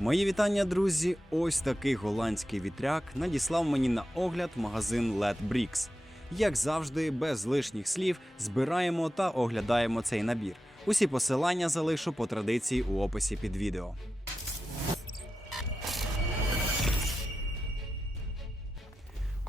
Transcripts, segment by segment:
Мої вітання, друзі! Ось такий голландський вітряк надіслав мені на огляд магазин LED Bricks. Як завжди, без лишніх слів збираємо та оглядаємо цей набір. Усі посилання залишу по традиції у описі під відео.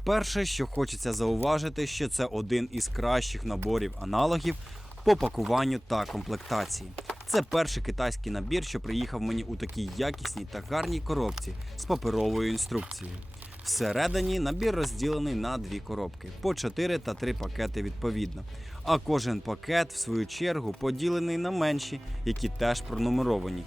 Перше, що хочеться зауважити, що це один із кращих наборів аналогів по пакуванню та комплектації. Це перший китайський набір, що приїхав мені у такій якісній та гарній коробці з паперовою інструкцією. Всередині набір розділений на дві коробки по 4 та 3 пакети відповідно. А кожен пакет, в свою чергу, поділений на менші, які теж пронумеровані,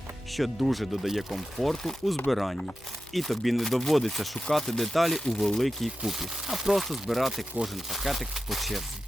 що дуже додає комфорту у збиранні. І тобі не доводиться шукати деталі у великій купі, а просто збирати кожен пакетик по черзі.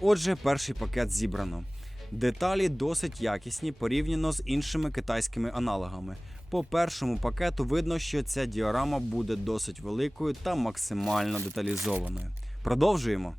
Отже, перший пакет зібрано. Деталі досить якісні порівняно з іншими китайськими аналогами. По першому пакету видно, що ця діорама буде досить великою та максимально деталізованою. Продовжуємо.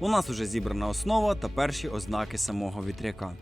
У нас уже зібрана основа та перші ознаки самого вітряка.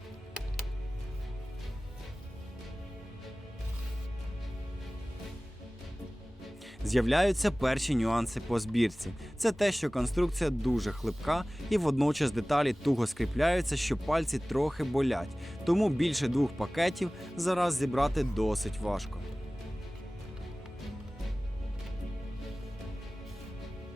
З'являються перші нюанси по збірці. Це те, що конструкція дуже хлипка і водночас деталі туго скріпляються, що пальці трохи болять. Тому більше двох пакетів зараз зібрати досить важко.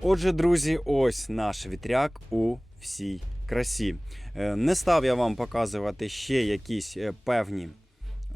Отже, друзі, ось наш вітряк у всій красі. Е, Не став я вам показувати ще якісь е, певні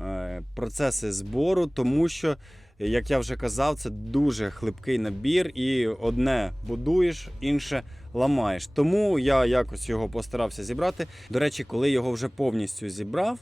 е, процеси збору, тому що, як я вже казав, це дуже хлипкий набір, і одне будуєш, інше ламаєш. Тому я якось його постарався зібрати. До речі, коли його вже повністю зібрав,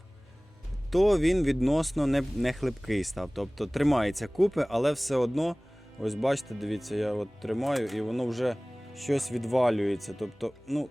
то він відносно не, не хлипкий став. Тобто тримається купи, але все одно, ось бачите, дивіться, я от тримаю і воно вже щось відвалюється. Тобто, ну,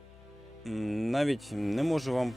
навіть не можу вам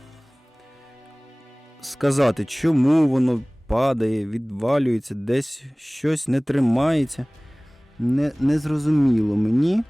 сказати, чому воно падає, відвалюється, десь щось не тримається. Не, не зрозуміло мені.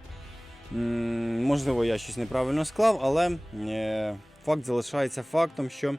Можливо, я щось неправильно склав, але е, факт залишається фактом, що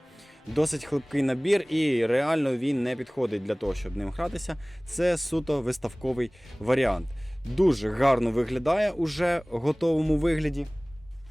досить хлипкий набір, і реально він не підходить для того, щоб ним гратися. Це суто виставковий варіант. Дуже гарно виглядає уже в готовому вигляді.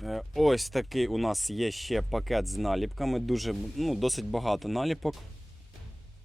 Е, Ось такий у нас є ще пакет з наліпками. Дуже ну, досить багато наліпок.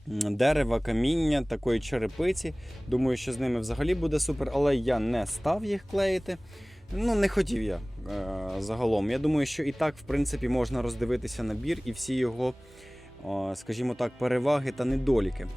Дерева, каміння, такої черепиці. Думаю, що з ними взагалі буде супер, але я не став їх клеїти. Ну, не хотів я е, загалом. Я думаю, що і так, в принципі, можна роздивитися набір і всі його, е, скажімо так, переваги та недоліки.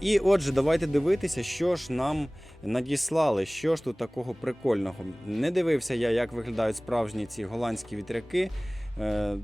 І отже, давайте дивитися, що ж нам надіслали, що ж тут такого прикольного. Не дивився я, як виглядають справжні ці голландські вітряки,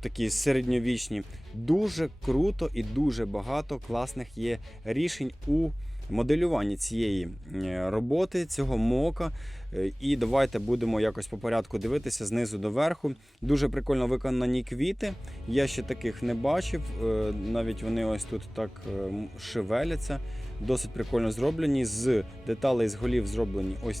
такі середньовічні. Дуже круто і дуже багато класних є рішень у моделюванні цієї е, роботи, цього мока. Е, І давайте будемо якось по порядку дивитися знизу до верху. Дуже прикольно виконані квіти. Я ще таких не бачив. е, Навіть вони ось тут так е, шевеляться. Досить прикольно зроблені. З деталей з голів зроблені ось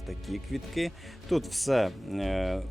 такі квітки. Тут все е,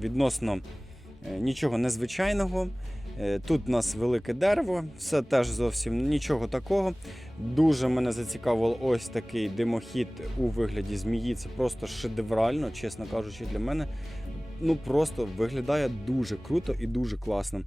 відносно е, нічого незвичайного. Е, Тут у нас велике дерево, все теж зовсім нічого такого. Дуже мене зацікавив ось такий димохід у вигляді змії. Це просто шедеврально, чесно кажучи, для мене. Ну просто виглядає дуже круто і дуже класно.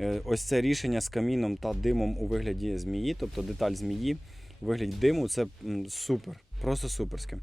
Е, Ось це рішення з каміном та димом у вигляді змії, тобто деталь змії у вигляді диму, це супер, просто суперське.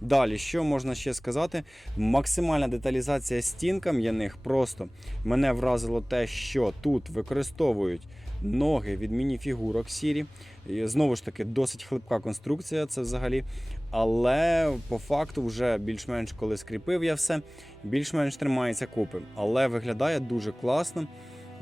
Далі, що можна ще сказати? Максимальна деталізація стін кам'яних просто мене вразило те, що тут використовують ноги від мініфігурок сірі. І, знову ж таки, досить хлипка конструкція, це взагалі. Але по факту, вже більш-менш коли скріпив я все, більш-менш тримається купи. Але виглядає дуже класно.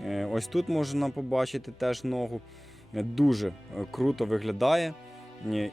Е, Ось тут можна побачити теж ногу. Дуже е, круто виглядає.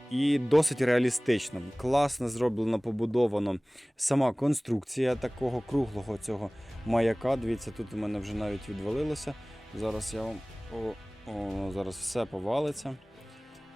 І досить реалістично. Класно зроблено, побудовано сама конструкція такого круглого цього маяка. Дивіться, тут у мене вже навіть відвалилося. Зараз я вам о, о, зараз все повалиться.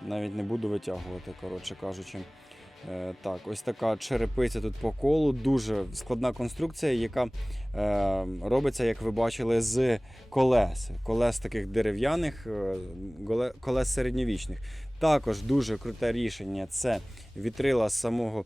Навіть не буду витягувати, коротше кажучи. Е, так, ось така черепиця тут по колу, дуже складна конструкція, яка е, робиться, як ви бачили, з колес. Колес таких дерев'яних, е, колес середньовічних. Також дуже круте рішення це вітрила з самого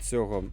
цього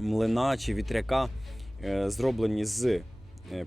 млина чи вітряка, е, зроблені з е,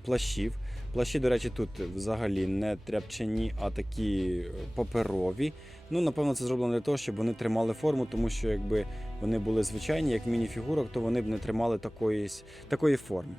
плащів. Плащі, до речі, тут взагалі не тряпчані, а такі е, паперові. Ну, напевно, це зроблено для того, щоб вони тримали форму, тому що якби вони були звичайні, як мініфігурок, то вони б не тримали такої, такої форми.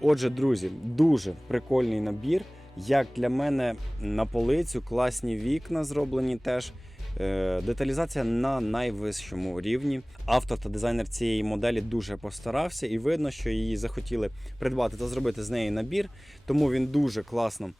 Отже, друзі, дуже прикольний набір. Як для мене на полицю, класні вікна зроблені теж. Е, Деталізація на найвищому рівні. Автор та дизайнер цієї моделі дуже постарався, і видно, що її захотіли придбати та зробити з неї набір. Тому він дуже класно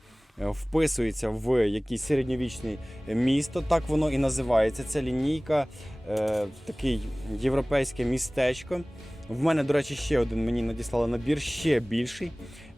е, вписується в якийсь середньовічний місто. Так воно і називається. Ця лінійка, е, такий європейське містечко. В мене, до речі, ще один мені надіслали набір, ще більший.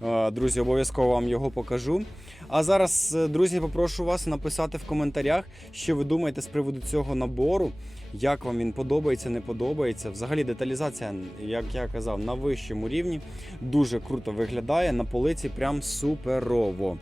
Е, Друзі, обов'язково вам його покажу. А зараз, е, друзі, попрошу вас написати в коментарях, що ви думаєте з приводу цього набору. Як вам він подобається, не подобається. Взагалі деталізація, як я казав, на вищому рівні дуже круто виглядає на полиці, прям суперово.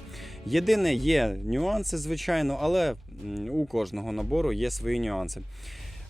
Єдине, є нюанси, звичайно, але у кожного набору є свої нюанси.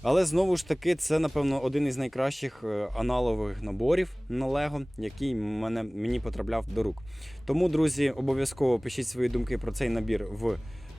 Але знову ж таки, це, напевно, один із найкращих е, аналогових наборів на Lego, який мене, мені потрапляв до рук. Тому, друзі, обов'язково пишіть свої думки про цей набір в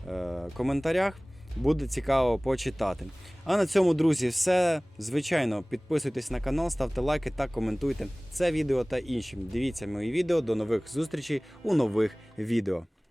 е, коментарях. Буде цікаво почитати. А на цьому, друзі, все. Звичайно, підписуйтесь на канал, ставте лайки та коментуйте це відео та інші. Дивіться мої відео. До нових зустрічей у нових відео.